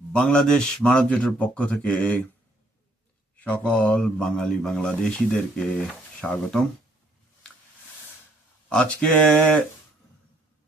বাংলাদেশ মানব জোটের পক্ষ থেকে সকল বাঙালি বাংলাদেশিদেরকে স্বাগতম। আজকে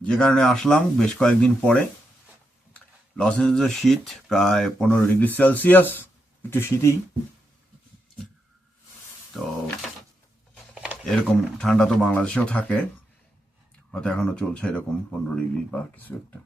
যে কারণে আসলাম, বেশ কয়েকদিন পরে। লস এঞ্জেলস শীত প্রায় পনেরো ডিগ্রি সেলসিয়াস, একটু শীতই। তো এরকম ঠান্ডা তো বাংলাদেশেও থাকে। হয়তো এখনও চলছে এরকম পনেরো ডিগ্রি বা কিছু একটা।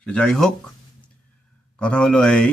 সে যাই হোক, কথা হলো এই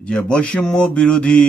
যে বৈষম্য বিরোধী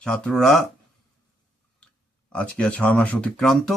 ছাত্ররা আজকে ছয় মাস অতিক্রান্ত।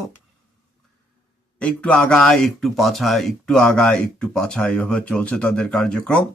একটু আগায়, একটু পাছায়, একটু আগায়, একটু পাছায় এভাবে চলছে তাদের কার্যক্রম।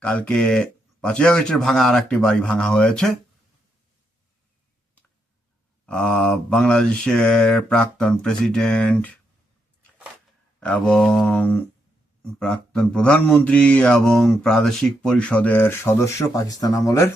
কালকে পাঁচই আগস্টের ভাঙা আর একটি বাড়ি ভাঙা হয়েছে। বাংলাদেশের প্রাক্তন প্রেসিডেন্ট এবং প্রাক্তন প্রধানমন্ত্রী এবং প্রাদেশিক পরিষদের সদস্য পাকিস্তান আমলের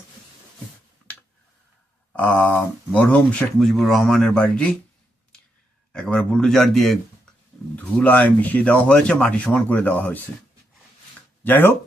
মরহুম শেখ মুজিবুর রহমানের বাড়িটি একেবারে বুলডোজার দিয়ে ধুলায় মিশিয়ে দেওয়া হয়েছে মাটি সমান করে দেওয়া হয়েছে। যাই হোক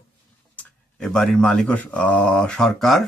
এ বাড়ির মালিকও আহ, সরকার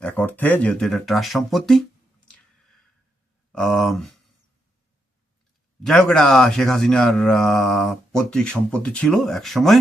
এক অর্থে যেহেতু এটা ট্রাস্ট সম্পত্তি যাই হোক, এটা শেখ হাসিনার পৈতৃক সম্পত্তি ছিল এক সময়।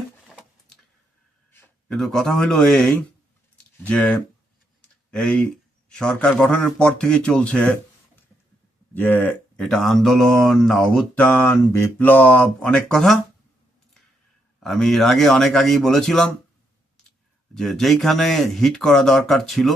কিন্তু কথা হলো এই যে এই সরকার গঠনের পর থেকেই চলছে যে এটা আন্দোলন, না অভ্যুত্থান, বিপ্লব, অনেক কথা। আমি এর আগে অনেক আগেই বলেছিলাম যে যেইখানে হিট করা দরকার ছিল,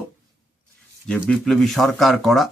যে বিপ্লবী সরকার করা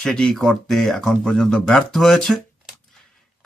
সেটি করতে এখন পর্যন্ত ব্যর্থ হয়েছে।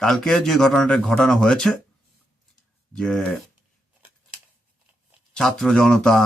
কালকে যে ঘটনাটা ঘটানো হয়েছে, যে ছাত্র জনতা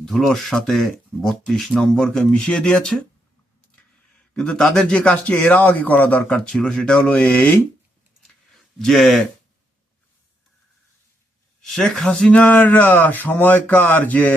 ধুলোর সাথে বত্রিশ নম্বরকে মিশিয়ে দিয়েছে, কিন্তু তাদের যে কাজটি এরাও আগে করা দরকার ছিল, সেটা হলো এই যে শেখ হাসিনার সময়কার যে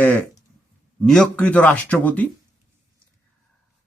নিয়োগকৃত রাষ্ট্রপতি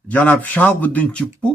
জনাব শাহাবুদ্দিন চুপ্পু,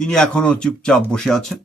তিনি এখনও চুপচাপ বসে আছেন।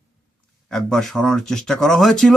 একবার সরানোর চেষ্টা করা হয়েছিল,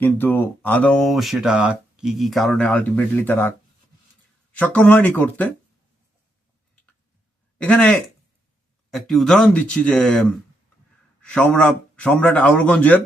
কিন্তু আদৌ সেটা কি কি কারণে আলটিমেটলি তারা সক্ষম হয়নি করতে। এখানে একটি উদাহরণ দিচ্ছি যে সম্রাট সম্রাট আউরগঞ্জেব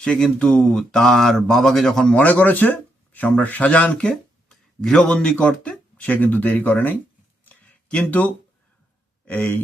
সে কিন্তু তার বাবাকে যখন মনে করেছে, সম্রাট শাহজাহানকে গৃহবন্দী করতে, সে কিন্তু দেরি করে নাই। কিন্তু এই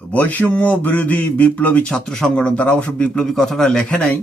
বৈষম্য বিরোধী বিপ্লবী ছাত্র সংগঠন, তারা অবশ্য বিপ্লবী কথাটা লেখে নাই,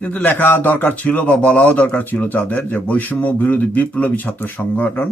কিন্তু লেখা দরকার ছিল বা বলাও দরকার ছিল তাদের যে বৈষম্য বিরোধী বিপ্লবী ছাত্র সংগঠন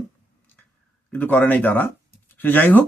কিন্তু করে নাই তারা। সে যাই হোক,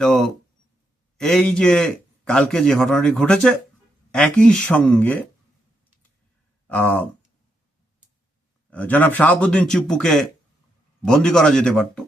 তো এই যে কালকে যে ঘটনাটি ঘটেছে, একই সঙ্গে জনাব শাহাবুদ্দিন চুপ্পুকে বন্দি করা যেতে পারত।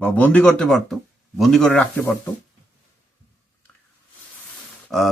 বা বন্দি করতে পারত, বন্দি করে রাখতে পারত।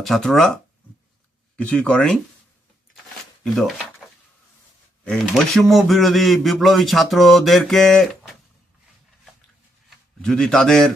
ছাত্ররা কিছুই করেনি, কিন্তু এই বৈষম্য বিরোধী বিপ্লবী ছাত্রদেরকে যদি তাদের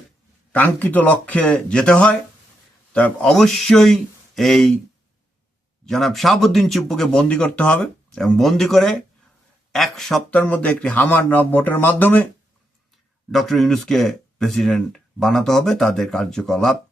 কাঙ্ক্ষিত লক্ষ্যে যেতে হয়, তা অবশ্যই এই জনাব শাহাবুদ্দিন চুপ্পুকে বন্দি করতে হবে এবং বন্দি করে এক সপ্তাহের মধ্যে একটি হামার ভোটের মাধ্যমে ডক্টর ইউনুসকে প্রেসিডেন্ট বানাতে হবে তাদের কার্যকলাপ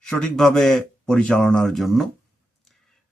সঠিকভাবে পরিচালনার জন্য।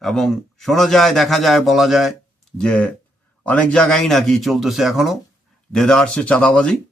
এবং শোনা যায়, দেখা যায়, বলা যায় যে অনেক জায়গায় নাকি চলতেছে এখনও দেদারসে চাঁদাবাজি।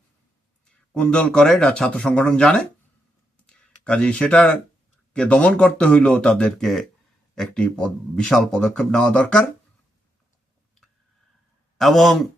কুন্দল করে এটা ছাত্র সংগঠন জানে। কাজেই সেটাকে দমন করতে হইলেও তাদেরকে একটি বিশাল পদক্ষেপ নেওয়া দরকার। এবং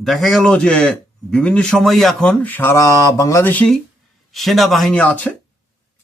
দেখা গেল যে বিভিন্ন সময়ই এখন সারা বাংলাদেশেই সেনাবাহিনী আছে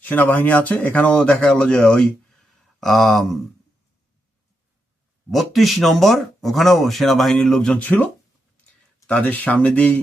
সেনাবাহিনী আছে। এখানেও দেখা গেল যে ওই বত্রিশ নম্বর, ওখানেও সেনাবাহিনীর লোকজন ছিল। তাদের সামনে দিয়েই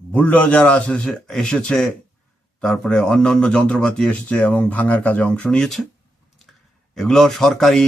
বুলডোজার এসেছে, তারপরে অন্য অন্য যন্ত্রপাতি এসেছে এবং ভাঙার কাজে অংশ নিয়েছে। এগুলো সরকারি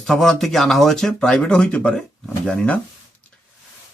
স্থাপনা থেকে আনা হয়েছে প্রাইভেটও হইতে পারে, আমি জানি না।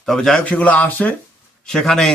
তবে যাই হোক, সেগুলো আসে। সেখানে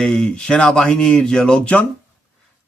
এই সেনাবাহিনীর যে লোকজন,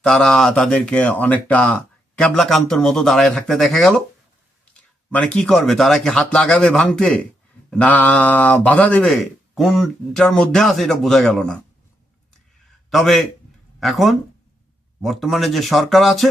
তারা তাদেরকে অনেকটা ক্যাবলাকান্তর মতো দাঁড়ায় থাকতে দেখা গেল। মানে কি করবে? তারা কি হাত লাগাবে ভাঙতে? না বাধা দেবে? কোনটার মধ্যে আছে এটা বোঝা গেল না। তবে এখন বর্তমানে যে সরকার আছে,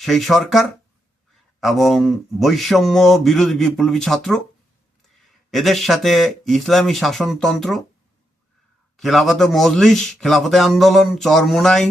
সেই সরকার এবং বৈষম্য বিরোধী বিপ্লবী ছাত্র, এদের সাথে ইসলামী শাসনতন্ত্র, খেলাফতে মজলিস, খেলাফতে আন্দোলন, চরমোনাই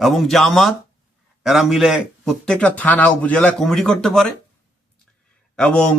এবং জামাত, এরা মিলে প্রত্যেকটা থানা উপজেলা কমিটি করতে পারে এবং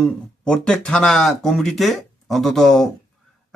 প্রত্যেক থানা কমিটিতে অন্তত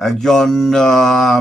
একজন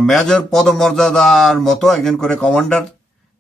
মেজর পদমর্যাদার মতো একজন করে কমান্ডার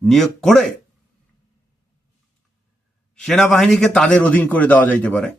নিয়োগ করে সেনাবাহিনীকে তাদের অধীন করে দেওয়া যাইতে পারে।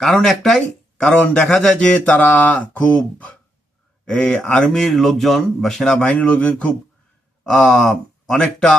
কারণ একটাই, কারণ দেখা যায় যে তারা খুব এই আর্মির লোকজন বা সেনাবাহিনীর লোকজন খুব অনেকটা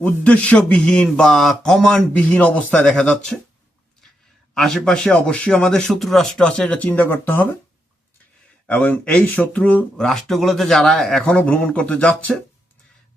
উদ্দেশ্যবিহীন বা কমান্ডবিহীন অবস্থায় দেখা যাচ্ছে। আশেপাশে অবশ্যই আমাদের শত্রু রাষ্ট্র আছে, এটা চিন্তা করতে হবে। এবং এই শত্রু রাষ্ট্রগুলোতে যারা এখনও ভ্রমণ করতে যাচ্ছে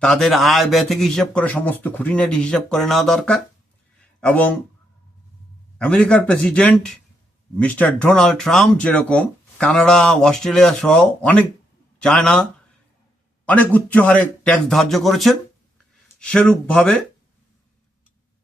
তাদের আয় ব্যয় থেকে হিসাব করে সমস্ত খুঁটিনাটি হিসাব করে নেওয়া দরকার। এবং আমেরিকার প্রেসিডেন্ট মিস্টার ডোনাল্ড ট্রাম্প যেরকম কানাডা, অস্ট্রেলিয়া সহ অনেক চায়না, অনেক উচ্চ হারে ট্যাক্স ধার্য করেছেন। সেরূপভাবে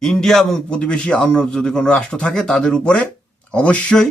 ইন্ডিয়া এবং প্রতিবেশী অন্য যদি কোনো রাষ্ট্র থাকে, তাদের উপরে অবশ্যই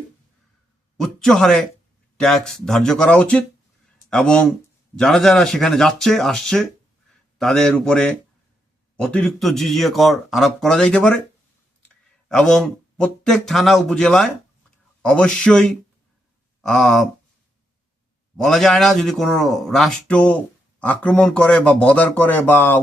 উচ্চ হারে ট্যাক্স ধার্য করা উচিত। এবং যারা যারা সেখানে যাচ্ছে, আসছে তাদের উপরে অতিরিক্ত জিজিএ কর আরোপ করা যাইতে পারে এবং প্রত্যেক থানা উপজেলায় অবশ্যই বলা যায় না যদি কোনো রাষ্ট্র আক্রমণ করে বা বদার করে বা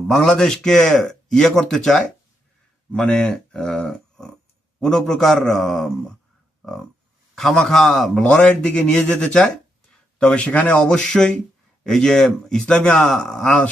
বাংলাদেশকে ইয়ে করতে চায় মানে কোনো প্রকার খামাখা লড়াইয়ের দিকে নিয়ে যেতে চায়, তবে সেখানে অবশ্যই এই যে ইসলামী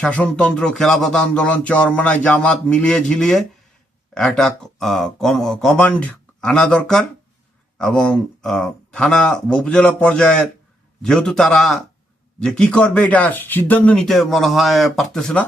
শাসনতন্ত্র, খেলাফত আন্দোলন, চরমানায় জামাত মিলিয়ে ঝিলিয়ে একটা কমান্ড আনা দরকার এবং থানা উপজেলা পর্যায়ের যেহেতু তারা যে কি করবে এটা সিদ্ধান্ত নিতে মনে হয় পারতেছে না।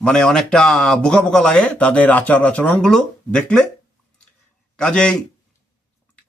মানে অনেকটা বোকা বোকা লাগে তাদের আচার আচরণগুলো দেখলে। কাজেই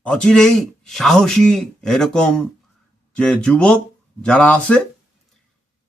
অচিরেই সাহসী এরকম যে যুবক যারা আছে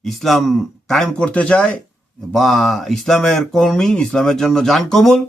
ইসলাম কায়েম করতে চায় বা ইসলামের কর্মী, ইসলামের জন্য যান কবুল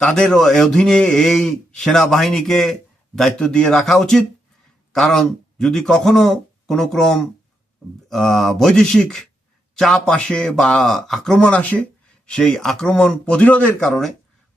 তাদের অধীনে এই সেনাবাহিনীকে দায়িত্ব দিয়ে রাখা উচিত। কারণ যদি কখনো কোনো ক্রম বৈদেশিক চাপ আসে বা আক্রমণ আসে, সেই আক্রমণ প্রতিরোধের কারণে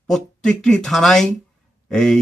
প্রত্যেকটি থানায় এই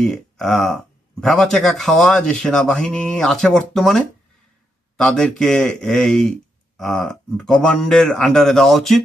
ভেবাচাকা খাওয়া যে সেনাবাহিনী আছে বর্তমানে, তাদেরকে এই কমান্ডের আন্ডারে দেওয়া উচিত।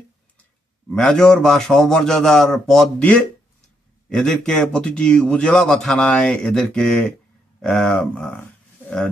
মেজর বা সমমর্যাদার পদ দিয়ে এদেরকে প্রতিটি উপজেলা বা থানায় এদেরকে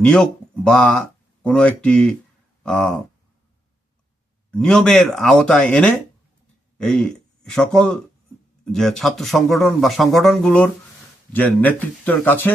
নিয়োগ বা কোনো একটি নিয়মের আওতায় এনে এই সকল যে ছাত্র সংগঠন বা সংগঠনগুলোর যে নেতৃত্বের কাছে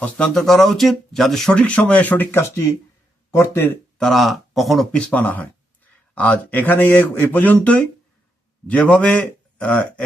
হস্তান্তর করা উচিত, যাতে সঠিক সময়ে সঠিক কাজটি করতে তারা কখনো পিছপা না হয়। আজ এখানে এ পর্যন্তই। যেভাবে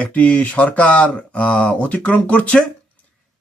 একটি সরকার অতিক্রম করছে,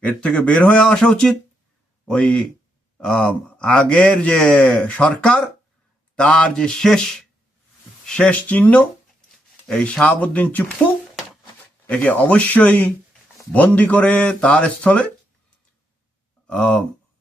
এর থেকে বের হয়ে আসা উচিত। ওই আগের যে সরকার, তার যে শেষ শেষ চিহ্ন, এই শাহাবুদ্দিন চুপ্পু, একে অবশ্যই বন্দি করে তার স্থলে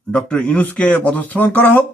ডক্টর ইনুসকে পদস্থাপন করা হোক।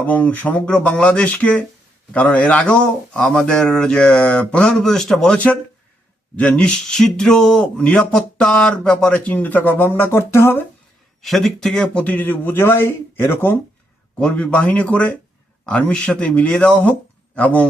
এবং সমগ্র বাংলাদেশকে, কারণ এর আগেও আমাদের যে প্রধান উপদেষ্টা বলেছেন যে নিশ্ছিদ্র নিরাপত্তার ব্যাপারে চিন্তা ভাবনা করতে হবে। সেদিক থেকে প্রতিটি উপজেলায় এরকম কর্মী বাহিনী করে আর্মির সাথে মিলিয়ে দেওয়া হোক এবং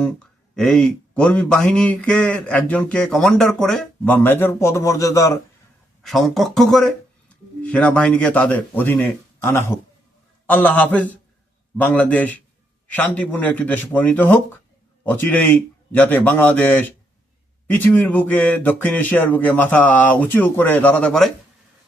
এই কর্মী বাহিনীকে একজনকে কমান্ডার করে বা মেজর পদমর্যাদার সমকক্ষ করে সেনাবাহিনীকে তাদের অধীনে আনা হোক। আল্লাহ হাফেজ। বাংলাদেশ শান্তিপূর্ণ একটি দেশে পরিণত হোক, অচিরেই যাতে বাংলাদেশ পৃথিবীর বুকে, দক্ষিণ এশিয়ার বুকে মাথা উঁচু করে দাঁড়াতে পারে,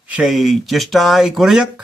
সেই চেষ্টাই করে যাক।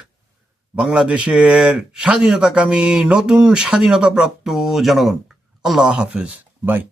বাংলাদেশের স্বাধীনতাকামী নতুন স্বাধীনতাপ্রাপ্ত জনগণ। আল্লাহ হাফেজ। বাই।